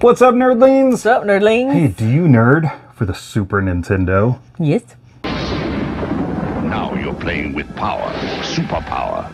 What's up, nerdlings? What's up, nerdlings? Hey, do you nerd for the Super Nintendo? Yes. Now you're playing with power, superpower.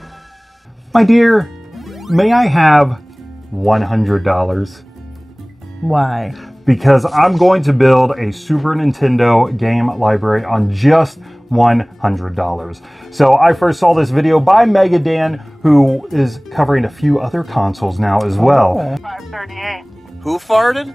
My dear, may I have $100? Why? Because I'm going to build a Super Nintendo game library on just $100. So I first saw this video by Megadan, who is covering a few other consoles now as well. 538. Who farted?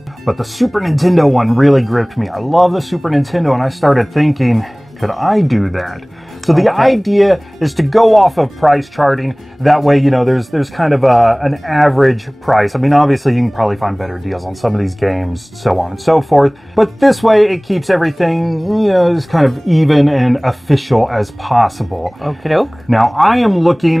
But the Super Nintendo one really gripped me. I love the Super Nintendo, and I started thinking, could I do that? So the idea is to go off of price charting. That way, you know, there's there's kind of a, an average price. I mean, obviously, you can probably find better deals on some of these games, so on and so forth. But this way, it keeps everything, you know, as kind of even and official as possible. Okie doke. Now, I am looking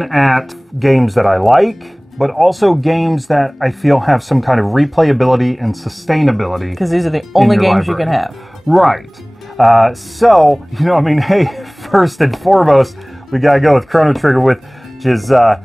at games that I like, but also games that I feel have some kind of replayability and sustainability. Because these are the only games you can have. Right. Uh, so, you know, I mean, hey, first and foremost, we gotta go with Chrono Trigger, with, which is, uh,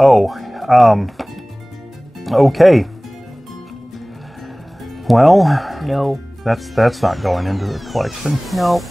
oh, um, okay. Well, No. that's that's not going into the collection. No.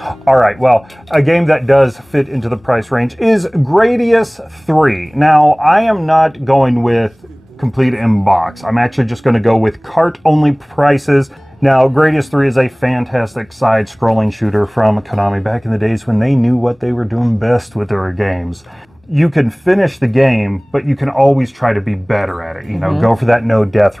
All right, well, a game that does fit into the price range is Gradius 3. Now, I am not going with complete inbox. I'm actually just going to go with cart only prices. Now, Gradius 3 is a fantastic side scrolling shooter from Konami back in the days when they knew what they were doing best with their games. You can finish the game, but you can always try to be better at it. You know, mm-hmm. go for that no death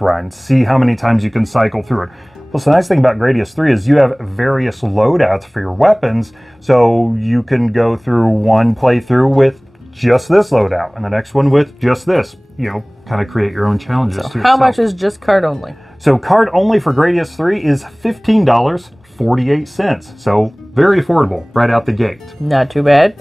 run, see how many times you can cycle through it. Plus, the nice thing about Gradius 3 is you have various loadouts for your weapons, so you can go through one playthrough with just this loadout, and the next one with just this. You know, kind of create your own challenges. to How much is just cart only? So cart only for Gradius 3 is $15.48. So very affordable right out the gate. Not too bad.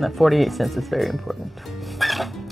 That 48 cents is very important.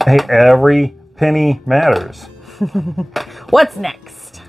Hey, every penny matters. What's next?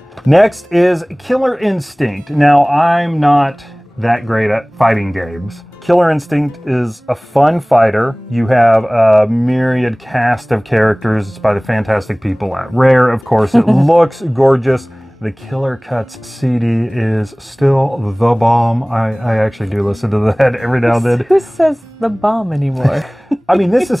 Next is Killer Instinct. Now, I'm not that great at fighting games. Killer Instinct is a fun fighter. You have a myriad cast of characters. It's by the fantastic people at Rare, of course. It looks gorgeous. The Killer Cuts CD is still the bomb. I, I actually do listen to that every now and then. Who says the bomb anymore? I mean, this is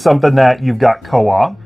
something that you've got co-op.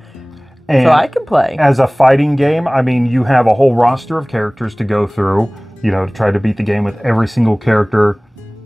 And so I can play. as a fighting game, I mean, you have a whole roster of characters to go through, you know, to try to beat the game with every single character,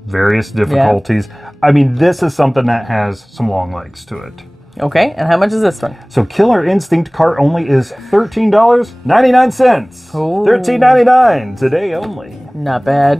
various difficulties. I mean, this is something that has some long legs to it. Okay, and how much is this one? So Killer Instinct cart only is $13.99. Ooh. $13.99 today only. Not bad.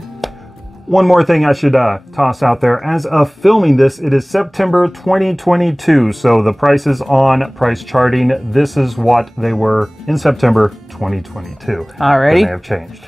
One more thing I should uh, toss out there. As of filming this, it is September 2022. So the prices on price charting, this is what they were in September 2022. Alrighty. They may have changed.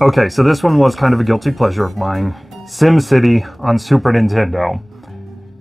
Okay, so this one was kind of a guilty pleasure of mine. SimCity on Super Nintendo.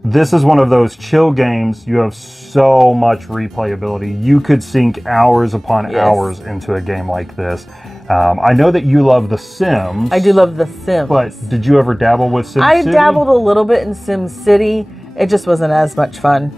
This is one of those chill games. You have so much replayability. You could sink hours upon Yes. hours into a game like this. Um, I know that you love The Sims. I do love The Sims. But did you ever dabble with SimCity? I dabbled a little bit in SimCity. It just wasn't as much fun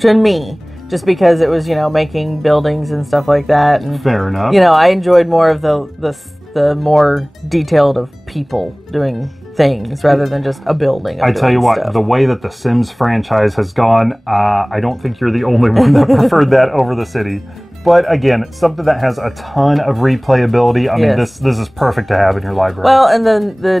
to me, just because it was, you know, making buildings and stuff like that. And Fair enough. you know, I enjoyed more of the the the more detailed of people doing things rather than just a building. I tell you what, stuff. the way that the Sims franchise has gone, uh, I don't think you're the only one that preferred that over the city. But again, something that has a ton of replayability. I mean, this this is perfect to have in your library. well, and then the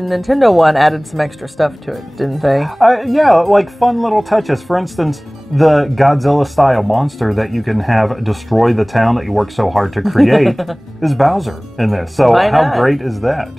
Nintendo one added some extra stuff to it, didn't they? Uh, yeah, like fun little touches. For instance, the Godzilla style monster that you can have destroy the town that you work so hard to create is Bowser in this. So, how great is that?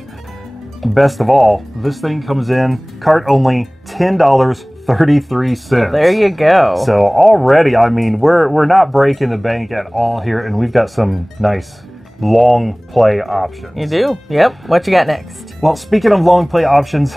Best of all, this thing comes in cart only $10.33. There you go. So already, I mean, we're we're not breaking the bank at all here, and we've got some nice long play options. you do? Yep. What you got next? Well, speaking of long play options,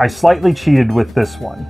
I slightly cheated with this one.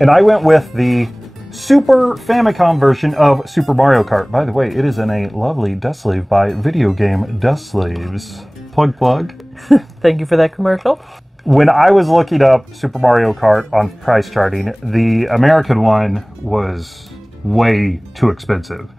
And I went with the Super Famicom version of Super Mario Kart. By the way, it is in a lovely dust sleeve by Video Game Dust Sleeves. Plug, plug. Thank you for that commercial. When I was looking up Super Mario Kart on price charting, the American one was way too expensive.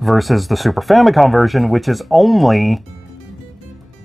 versus the Super Famicom version, which is only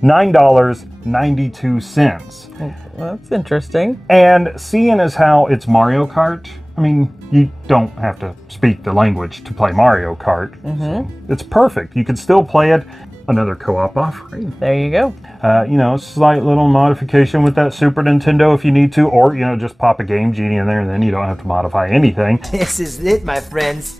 $9.92. Well, that's interesting. And seeing as how it's Mario Kart, I mean, you don't have to speak the language to play Mario Kart. So it's perfect. You can still play it. Another co-op offering. There you go. Uh, you know, slight little modification with that Super Nintendo if you need to, or you know, just pop a Game Genie in there, and then you don't have to modify anything. This is it, my friends.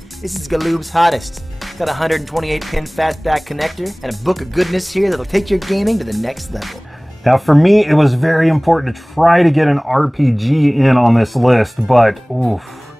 This is Galoob's hottest. It's got a 128 pin fastback connector and a book of goodness here that'll take your gaming to the next level. Now, for me, it was very important to try to get an RPG in on this list, but oof,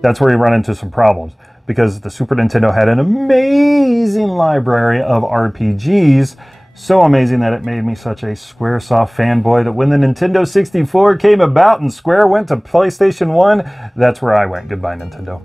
that's where you run into some problems because the Super Nintendo had an amazing library of RPGs. So amazing that it made me such a Squaresoft fanboy that when the Nintendo 64 came about and Square went to PlayStation 1, that's where I went. Goodbye, Nintendo.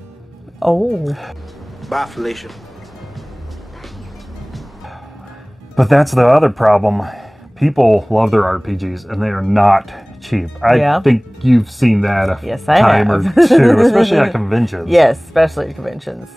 Oh, Bye, Felicia. But that's the other problem. People love their RPGs and they are not cheap. I Yeah. think you've seen that a Yes, I time have. or two, especially at conventions. yes, especially at conventions.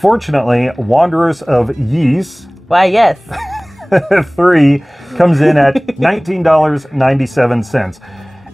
Fortunately, Wanderers of Ys Why, yes. 3 comes in at $19.97.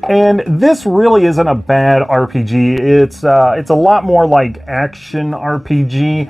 And this really isn't a bad RPG. It's uh, it's a lot more like action RPG.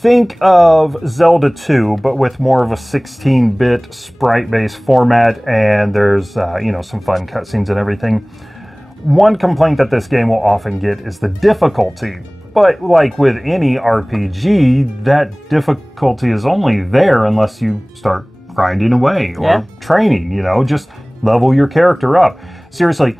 Think of Zelda 2, but with more of a 16-bit sprite-based format, and there's uh, you know some fun cutscenes and everything. One complaint that this game will often get is the difficulty. But like with any RPG, that difficulty is only there unless you start grinding away or Yeah. training, you know, just level your character up. Seriously,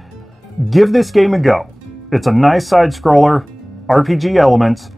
give this game a go. It's a nice side scroller, RPG elements.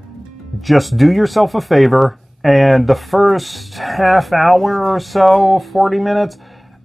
Just do yourself a favor and the first half hour or so, 40 minutes,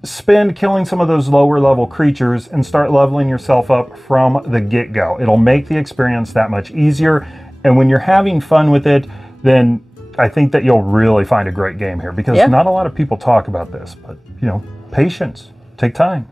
spend killing some of those lower level creatures and start leveling yourself up from the get go. It'll make the experience that much easier. And when you're having fun with it, then I think that you'll really find a great game here because Yeah. not a lot of people talk about this, but you know, patience, take time,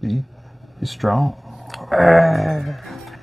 be, be strong.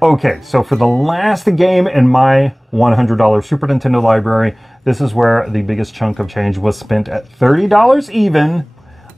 Okay, so for the last game in my $100 Super Nintendo library, this is where the biggest chunk of change was spent at $30 even.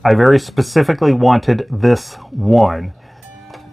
I very specifically wanted this one.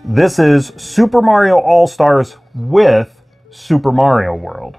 This is Super Mario All Stars with Super Mario World.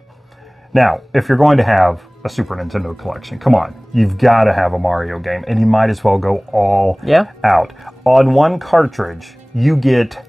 Now, if you're going to have a Super Nintendo collection, come on, you've got to have a Mario game, and you might as well go all Yeah. out. On one cartridge, you get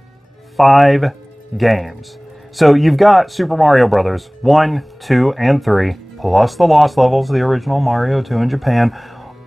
five games. So you've got Super Mario Brothers 1, 2, and 3, plus the Lost Levels, of the original Mario 2 in Japan,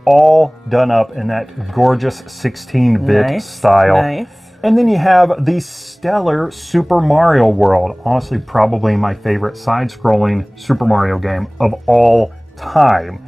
all done up in that gorgeous 16 bit Nice, style. nice. And then you have the stellar Super Mario World. Honestly, probably my favorite side scrolling Super Mario game of all time.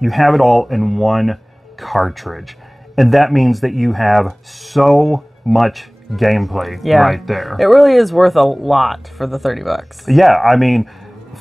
You have it all in one cartridge. And that means that you have so much gameplay Yeah. right there. It really is worth a lot for the 30 bucks. Yeah, I mean,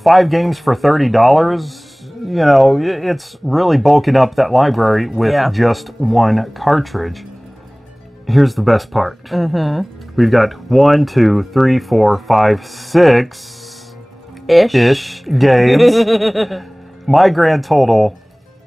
five games for $30, you know, it's really bulking up that library with Yeah. just one cartridge. Here's the best part. Mm-hmm. We've got one, two, three, four, five, six Ish. ish games. My grand total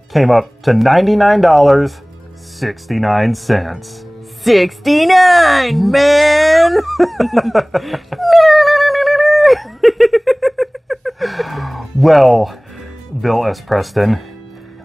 came up to $99.69. 69, man! Well, Bill S. Preston.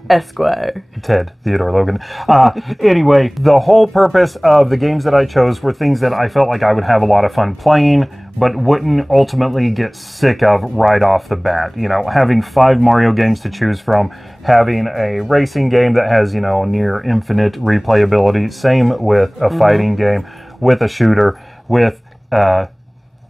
Esquire. Ted Theodore Logan. Uh, anyway, the whole purpose of the games that I chose were things that I felt like I would have a lot of fun playing, but wouldn't ultimately get sick of right off the bat. You know, having five Mario games to choose from, having a racing game that has, you know, near infinite replayability, same with a fighting game, with a shooter, with uh,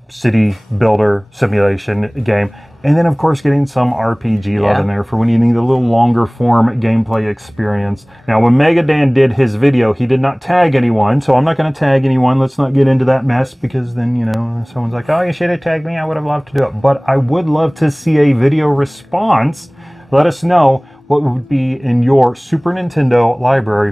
city builder simulation game. And then, of course, getting some RPG love in there for when you need a little longer form gameplay experience. Now, when Megadan did his video, he did not tag anyone, so I'm not going to tag anyone. Let's not get into that mess because then, you know, someone's like, oh, you should have tagged me. I would have loved to do it. But I would love to see a video response. Let us know what would be in your Super Nintendo library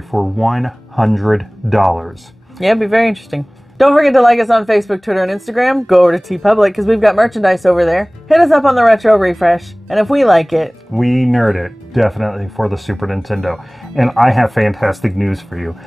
for $100. Yeah, it'd be very interesting. Don't forget to like us on Facebook, Twitter, and Instagram. Go over to TeePublic because we've got merchandise over there. Hit us up on the Retro Refresh, and if we like it, We nerd it, definitely, for the Super Nintendo. And I have fantastic news for you.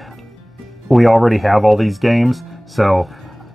We already have all these games, so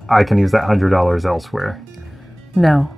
I can use that $100 elsewhere. no.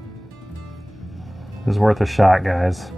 It's worth a shot, guys.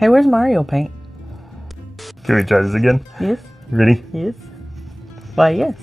Hey, where's Mario Paint? Can we try this again? Yes, Ready? yes. Why, yes.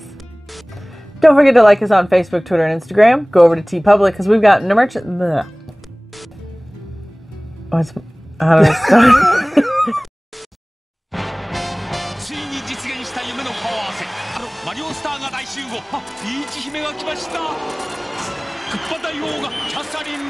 Don't forget to like us on Facebook, Twitter, and Instagram. Go over to TeePublic because we've got new merch. What's how do I start? 大集合。あピーチ姫が来ました。クッパ大王がキャサリンを。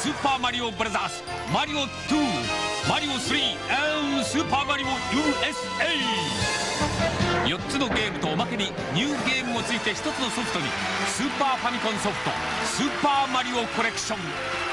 スーパーマリオブラザーズ。マリオ2マリオ3 and スー。パーマリオ USA 4つのゲームとおまけにニューゲームもついて1つのソフトにスーパーファミコンソフトスーパーマリオコレクション。